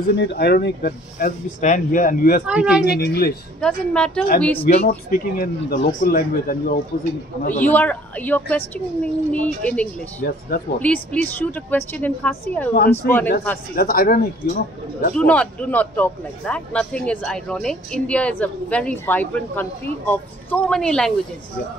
isn't it ironic that as we stand here and you are speaking Ironic. in English Doesn't matter. and we we, are not speaking in the local language and you are opposing you language. are you're questioning me in English. Yes, that's what. Please, please shoot a question in Khasi. I will No, respond in Khasi. that's ironic, you know. That's do what- not do not talk like that. Nothing is ironic. India is a very vibrant country of so many languages. Yeah.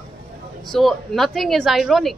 So nothing is ironic.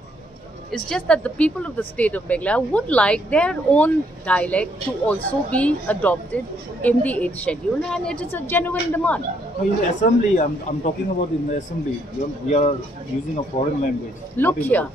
It's just that the people of the state of Meghalaya would like their own dialect to also be adopted in the 8th schedule and it is a genuine demand. In the assembly, I'm, I'm talking about in the assembly, we are, using a foreign language. Look here.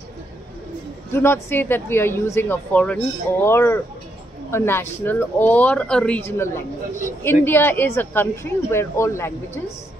Do not say that we are using a foreign or a national or a regional language. India is a country where all languages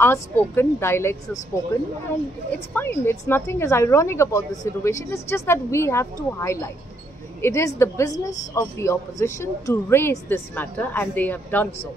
are spoken, dialects are spoken, and it's fine. It's nothing is ironic about the situation. It's just that we have to highlight. It is the business of the opposition to raise this matter, and they have done so.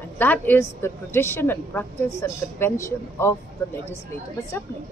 And that is the tradition and practice and convention of the Legislative Assembly.